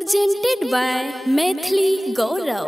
presented by Maithili Gaurav.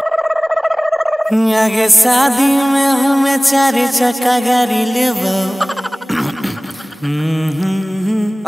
आगे शादी में हमें चार चक्का गाड़ी लेबो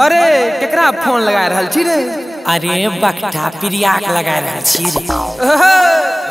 अरे केकरा फ़ोन लगा रहल छी रे? अरे बकटा प्रियाक लगा रहल छी रे।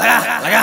लगा लगा।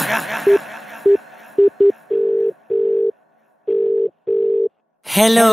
हेलो?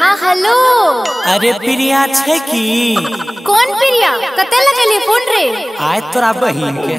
हाँ हेलो। अरे प्रिया छै की? कौन प्रिया कते लगेली फ़ोन रे? आय तोरा बहिन के।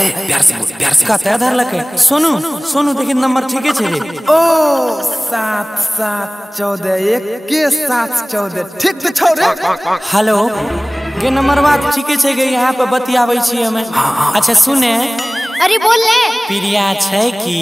ए प्यार से प्यार से। कते धरलकै सुनो सुनो देखि नंबर ठीके है छे ओ सात सात चौदह एक के सात चौदह। ठीक तो छौ रे? हेलो के नंबर बात ठीके छे गे यहाँ पे बतियाबै छी हमें। अच्छा सुने। अरे बोल ले। प्रिया छै की?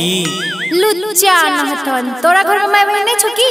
लुच्चा नहतन तोरा घर में माय बहन नहीं छो की?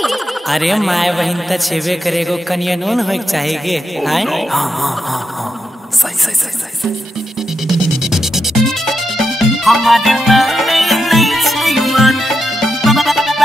अरे माय बहिन त छेबे करे एगो कनिया नून होइक चाही गे आय। सही सही सही सही हमारे मन नहीं छै मन हमारे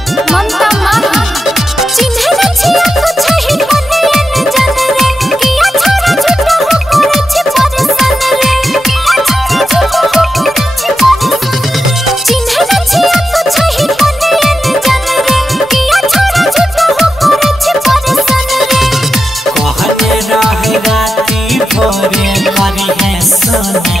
करी है सोने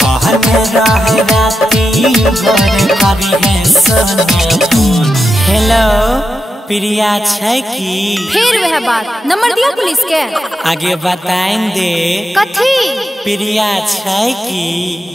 कहते रहे राती भोरे है सोने हेलो प्रिया छै की फिर वह बात नंबर दिया पुलिस के। आगे बताएँ दे कथी? प्रिया छै की।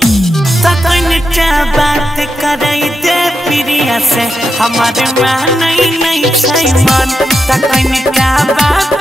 तकनटा बात करई दे प्रिया से। हमारे मानई नहीं नहीं छै मन। तकनटा बात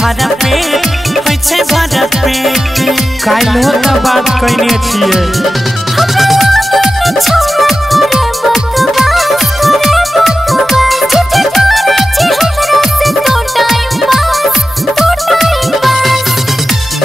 भाड़ा पे होइ छै भाड़ा पे काल्हो त बात कैने छियै।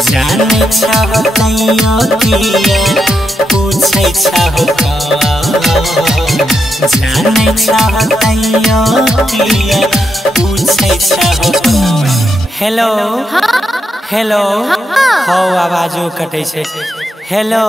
जानै छहो तैयो किए पूछै छहो जानै छहो तैयो किए पूछै छहो हेलो हेलो हौ आवाजो कटै छै। हेलो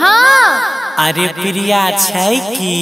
हाँ। अरे प्रिया छै की?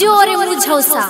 जोरे मुझौसा।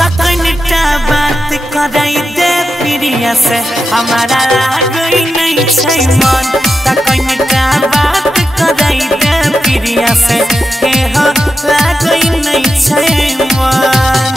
तकनटा बात करई दे प्रिया से। हमारा लागई नहीं छै मन। तकनटा बात करई दे प्रिया से। हे हो लागई नहीं छै मन।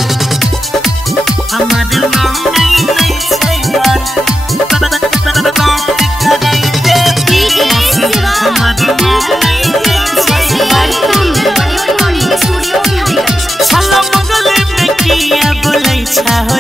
हमारा लागई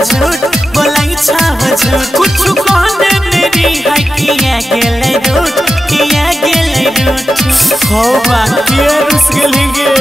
झूठ बोलै छाहो झूठ कुछ कहने मेरी है किया गेलै रूठ किया गेलै रूठ। हो बाकी रुस गेली गे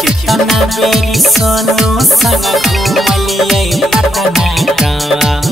कितना सोनू संग घूमलियै पटना गाँव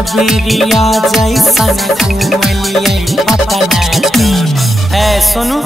पटना ए सोनू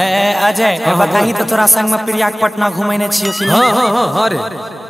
ए अजय बताही तो तोरा संग में प्रिया के पटना घुमैने छियो कि हाँ नहीं? हाँ हाँ हाँ रे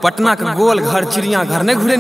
पटना के गोल घर चिड़िया घर नहीं घूरे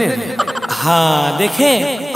हाँ देखे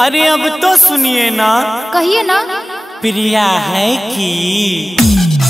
अरे अब तो सुनिए ना। कहिए ना। प्रिया है कि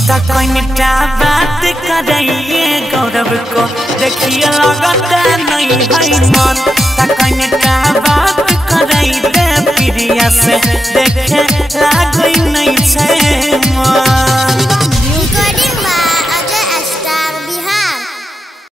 तकनटा बात करइए गौरव को। देखिए लगता नहीं है मन तकनटा बात करई प्रिया से। देखे मन